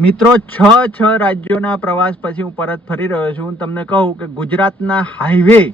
મિત્રો, છ છ રાજ્યોના પ્રવાસ પછી હું પરત ફરી રહ્યો છું હું તમને કહું કે ગુજરાતના હાઈવે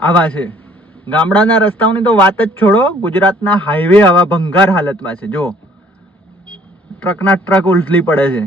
આવા છે. ગામડાના રસ્તાઓની તો વાત જ છોડો, ગુજરાતના હાઈવે આવા ભંગાર હાલતમાં છે. જો, ટ્રકના ટ્રક ઉલટલી પડે છે.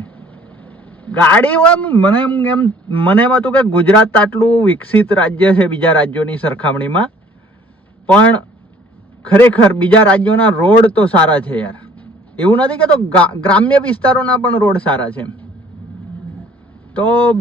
ગાડી એમ, મને એમ મને એમ હતું કે ગુજરાત આટલું વિકસિત રાજ્ય છે બીજા રાજ્યોની સરખામણીમાં. પણ ખરેખર બીજા રાજ્યોના રોડ તો સારા છે યાર. એવું નથી કે તો ગ્રામ્ય વિસ્તારોના પણ રોડ સારા છે. તો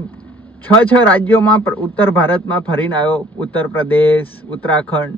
છ છ રાજ્યોમાં ઉત્તર ભારતમાં ફરીને આવ્યો, ઉત્તર પ્રદેશ, ઉત્તરાખંડ.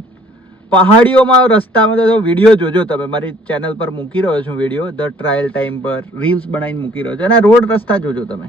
પહાડીઓમાં રસ્તામાં તો વીડિયો જોજો તમે, મારી ચેનલ પર મૂકી રહ્યો છું વીડિયો ધ ટ્રાયલ ટાઈમ પર રીલ્સ બનાવીને મૂકી રહ્યો છું. અને રોડ રસ્તા જોજો તમે.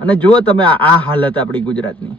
અને જુઓ તમે આ હાલત આપણી ગુજરાતની.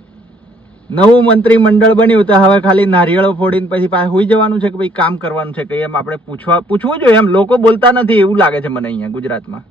નવું મંત્રીમંડળ બન્યું તો હવે ખાલી નારિયેળો ફોડીને પછી પાસે હોઈ જવાનું છે કે ભાઈ કામ કરવાનું છે કે એમ આપણે પૂછવા પૂછવું જોઈએ. એમ લોકો બોલતા નથી, એવું લાગે છે મને અહીંયા ગુજરાતમાં.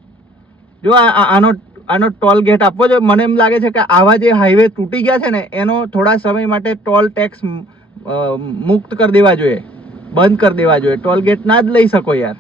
જો આનો આનો ટોલ ગેટ આપવો જોઈએ. મને એમ લાગે છે કે આવા જે હાઈવે તૂટી ગયા છે ને, એનો થોડા સમય માટે ટોલ ટેક્સ મુક્ત કરી દેવા જોઈએ. બંધ કરી દેવા જોઈએ. ટોલ ગેટ ના જ લઈ શકો યાર.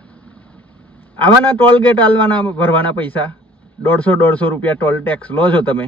આવાના ટોલ ગેટ આલવાના ભરવાના પૈસા. દોઢસો દોઢસો રૂપિયા ટોલ ટેક્સ લો છો તમે.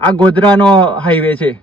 આ ગોધરાનો હાઈવે છે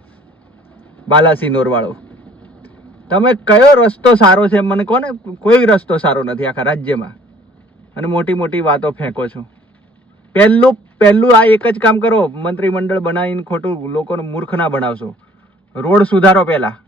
બાલાસિનોર વાળો તમે કયો રસ્તો સારો છે મને કહો ને કોઈ રસ્તો સારો નથી આખા રાજ્યમાં. અને મોટી મોટી વાતો ફેંકો છો. પહેલું પહેલું આ એક જ કામ કરો, મંત્રીમંડળ બનાવીને ખોટું લોકોને મૂર્ખ ના બનાવશો. રોડ સુધારો પહેલાં.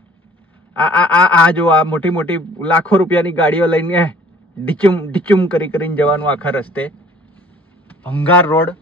આ આ આ આ જો આ મોટી મોટી લાખો રૂપિયાની ગાડીઓ લઈને ઢીચુમ ઢીચુમ કરી કરીને જવાનું આખા રસ્તે. ભંગાર રોડ